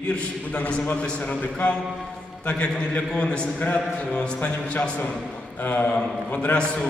Вірш буде називатися Радикал, так як ні для кого не секрет, е, останнім часом е, в адресу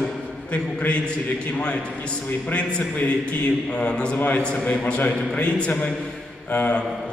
тих українців, які мають якісь свої принципи, які е, називають себе і вважають українцями,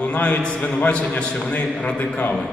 лунають звинувачення, що вони радикали.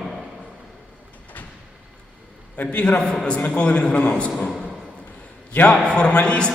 Епіграф з Миколи Вінграновського. Я формаліст,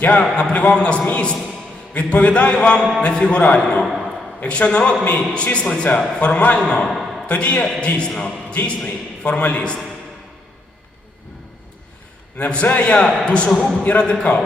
я наплював на зміст, відповідаю вам не фігурально. Якщо народ мій числиться формально, тоді я дійсно дійсний формаліст. Невже я душогуб і радикал?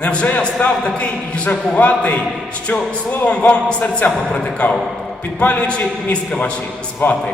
Невже я став такий їжакуватий, що словом вам серця попротикав, підпалюючи мізки ваші звати?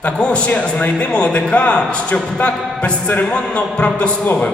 Такого ще знайди молодика, щоб так безцеремонно правдословив.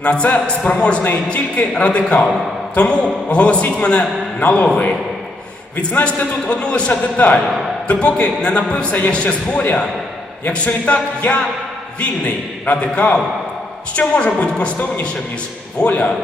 На це спроможний тільки радикал. Тому оголосіть мене на лови. Відзначте тут одну лише деталь. Допоки не напився я ще з горя, якщо і так я вільний радикал, що може бути коштовнішим, ніж воля?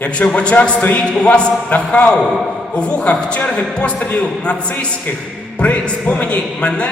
Якщо в очах стоїть у вас дахау, у вухах черги пострілів нацистських, при спомені мене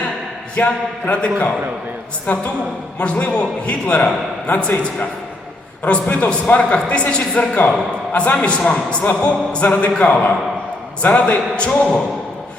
я радикал. Стату, можливо, Гітлера на цицьках. Розбито в сварках тисячі дзеркал, а заміж вам слабо за радикала. Заради чого?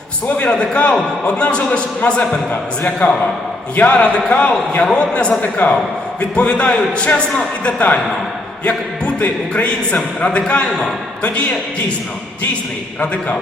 В слові радикал одна вже лиш Мазепинка злякала. Я радикал, я рот не затикав. Відповідаю чесно і детально. Як бути українцем радикально, тоді дійсно дійсний радикал.